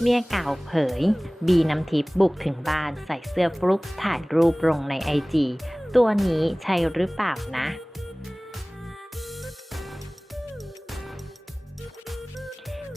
เมียเก่าเผย บีน้ำทิพย์บุกถึงบ้านใส่เสื้อฟลุกถ่ายรูปลงในไอจีตัวนี้ใช่หรือเปล่านะ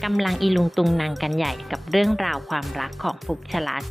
กำลังอีลุงตุงนางกันใหญ่กับเรื่องราวความรักของฟุกชลัด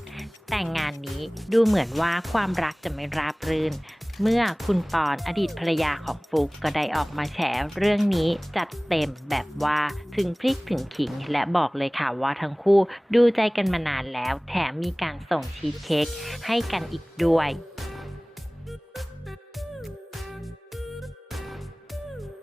แต่งงานนี้ดูเหมือนว่าความรักจะไม่ราบรื่น เมื่อคุณปอนอดีตภรรยาของฟุกก็ได้ออกมาแฉเรื่องนี้จัดเต็มแบบว่าถึงพริกถึงขิง และบอกเลยค่ะว่าทั้งคู่ดูใจกันมานานแล้ว แถมมีการส่งชีสเค้กให้กันอีกด้วย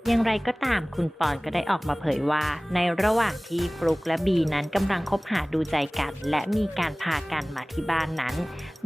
อย่างไรก็ตามคุณปอนก็ได้ออกมาเผยว่า ในระหว่างที่ฟลุกและบีนั้นกำลังคบหาดูใจกัน และมีการพากันมาที่บ้านนั้น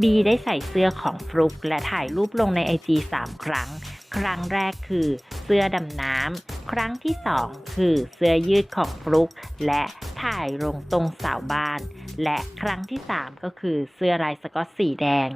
บีได้ใส่เสื้อของฟลุกและถ่ายรูปลงในไอจี3ครั้ง ครั้งแรกคือเสื้อดำน้ำครั้งที่2คือเสื้อยืดของฟลุก และถ่ายลงตรงเสาบ้าน และครั้งที่3ก็คือเสื้อลายสก๊อตสีแดง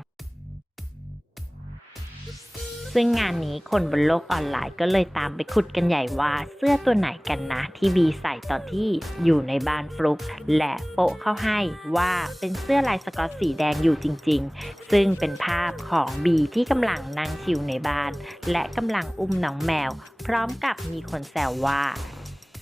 ซึ่งงานนี้คนบนโลกออนไลน์ก็เลยตามไปขุดกันใหญ่ว่าเสื้อตัวไหนกันนะที่บีใส่ตอนที่อยู่ในบ้านฟลุก และโปะเข้าให้ว่าเป็นเสื้อลายสกอตสีแดงอยู่จริง ๆ ซึ่งเป็นภาพของบีที่กำลังนั่งชิวในบ้าน และกำลังอุ้มน้องแมว พร้อมกับมีคนแซวว่า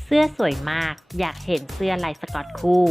เสื้อสวยมากอยากเห็นเสื้อลายสกอตคู่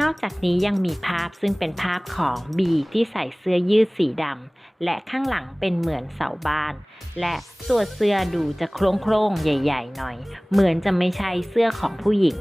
นอกจากนี้ยังมีภาพซึ่งเป็นภาพของบีที่ใส่เสื้อยืดสีดำและข้างหลังเป็นเหมือนเสาบ้าน และตัวเสื้อดูจะโคร่งๆใหญ่ ๆ หน่อย เหมือนจะไม่ใช่เสื้อของผู้หญิง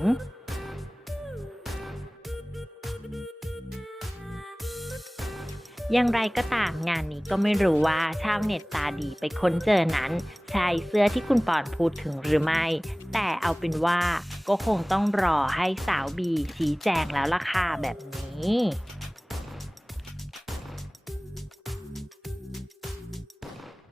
อย่างไรก็ตามงานนี้ก็ไม่รู้ว่าชาวเน็ตตาดีไปค้นเจอนั้น ใช่เสื้อที่คุณปอนพูดถึงหรือไม่ แต่เอาเป็นว่าก็คงต้องรอให้สาวบีชี้แจงแล้วล่ะค่ะแบบนี้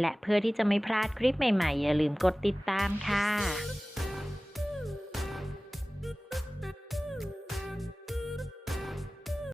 และเพื่อที่จะไม่พลาดคลิปใหม่ๆ อย่าลืมกดติดตามค่ะ